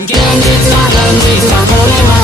現実は現実はこれは